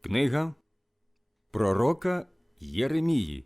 Книга Пророка Єремії,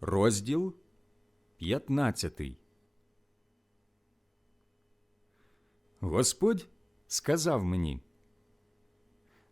розділ 15. Господь сказав мені,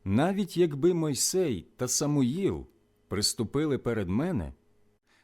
навіть якби Мойсей та Самуїл приступили перед мене,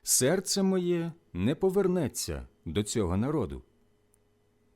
серце моє не повернеться до цього народу.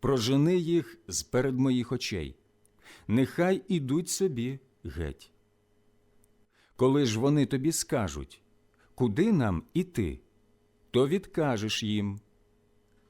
Прожени їх з перед моїх очей, нехай ідуть собі геть. Коли ж вони тобі скажуть, куди нам іти, то відкажеш їм.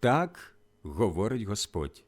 Так говорить Господь.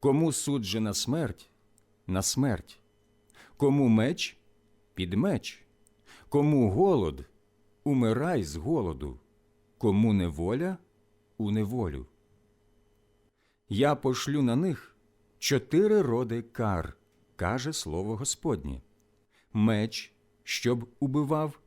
Кому суджена смерть на смерть, кому меч під меч, кому голод умирай з голоду, кому неволя у неволю. Я пошлю на них чотири роди кар, каже слово Господнє меч, щоб убивав,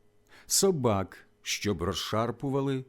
собак, щоб розшарпували,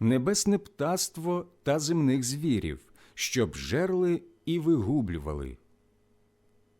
небесне птаство та земних звірів, щоб жерли і вигублювали.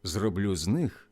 Зроблю з них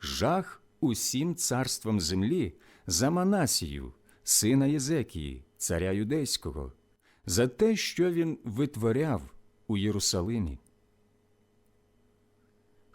жах усім царством землі за Манасію, сина Єзекії, царя юдейського, за те, що він витворяв у Єрусалимі.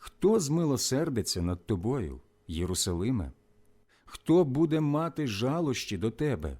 Хто змилосердиться над тобою, Єрусалиме? Хто буде мати жалощі до тебе?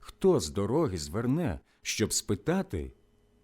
Хто з дороги зверне, щоб спитати,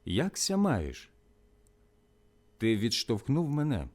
якся маєш? Ти відштовхнув мене,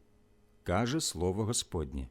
каже слово Господнє.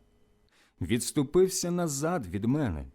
Відступився назад від мене.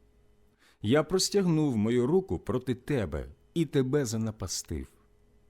Я простягнув мою руку проти тебе і тебе занапастив.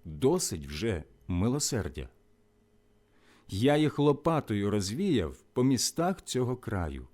Досить вже милосердя. Я їх лопатою розвіяв по містах цього краю,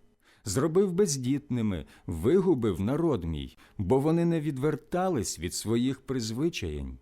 зробив бездітними, вигубив народ мій, бо вони не відвертались від своїх призвичаєнь.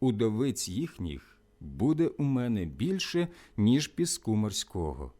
Удовиць їхніх буде у мене більше, ніж піску морського.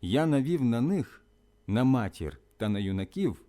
Я навів на них, на матір та на юнаків,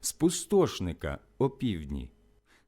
спустошника опівдні,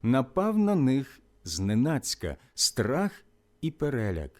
напав на них зненацька страх і переляк.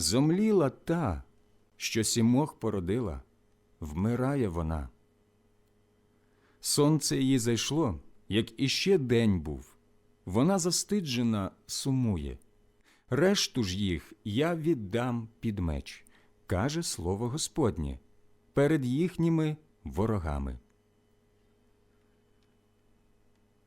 Зомліла та, що сімох породила, вмирає вона. Сонце її зайшло, як іще день був. Вона застиджена сумує. Решту ж їх я віддам під меч, каже слово Господнє, перед їхніми ворогами.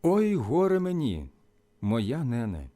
Ой горе мені, моя нене,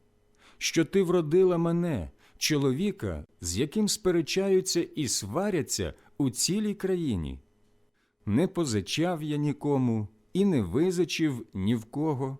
що ти вродила мене, чоловіка, з яким сперечаються і сваряться у цілій країні. Не позичав я нікому і не визичив ні в кого,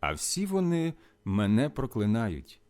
а всі вони мене проклинають.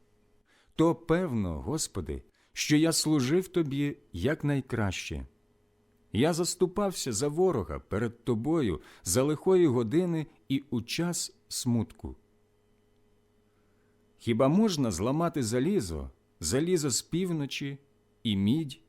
То певно, Господи, що я служив тобі якнайкраще. Я заступався за ворога перед тобою за лихої години і у час смутку. Хіба можна зламати залізо, залізо з півночі і мідь?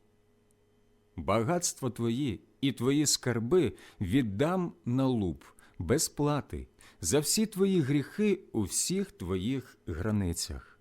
Багатство твої і твої скарби віддам на луп, без плати, за всі твої гріхи у всіх твоїх границях.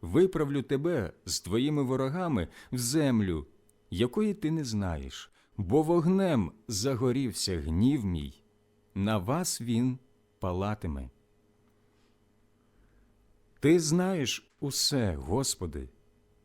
Виправлю тебе з твоїми ворогами в землю, якої ти не знаєш, бо вогнем загорівся гнів мій, на вас він палатиме. Ти знаєш усе, Господи.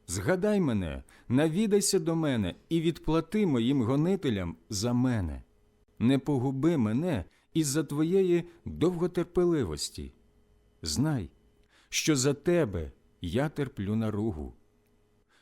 Згадай мене, навідайся до мене і відплати моїм гонителям за мене. Не погуби мене із-за твоєї довготерпеливості. Знай, що за тебе я терплю наругу.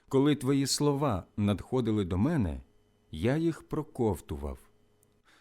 Коли твої слова надходили до мене, я їх проковтував.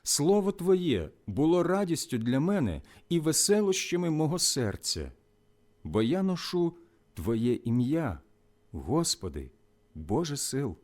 Слово Твоє було радістю для мене і веселощами мого серця, бо я ношу Твоє ім'я, Господи, Боже сил.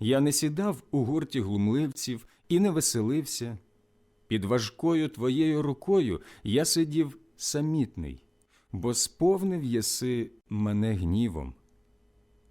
Я не сідав у гурті глумливців і не веселився. Під важкою Твоєю рукою я сидів самітний, бо сповнив єси мене гнівом.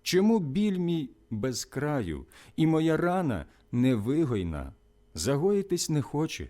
Чому біль мій без краю, і моя рана невигойна, загоїтись не хоче?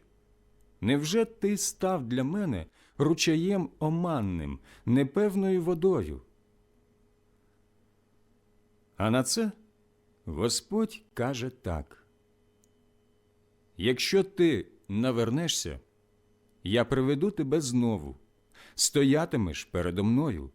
Невже ти став для мене ручаєм оманним, непевною водою? А на це Господь каже так: Якщо ти навернешся, я приведу тебе знову, стоятимеш передо мною.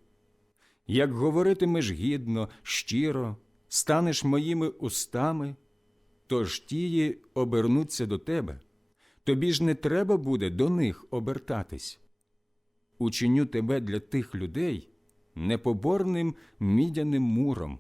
Як говоритимеш гідно, щиро, станеш моїми устами, то ж тії обернуться до тебе, тобі ж не треба буде до них обертатись. Учиню тебе для тих людей непоборним мідяним муром.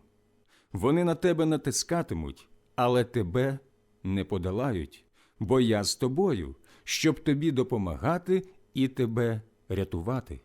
Вони на тебе натискатимуть, але тебе не подолають, бо я з тобою, щоб тобі допомагати і тебе рятувати.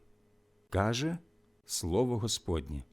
Каже Слово Господнє.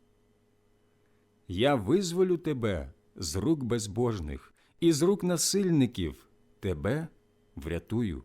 Я визволю тебе з рук безбожних і з рук насильників тебе врятую.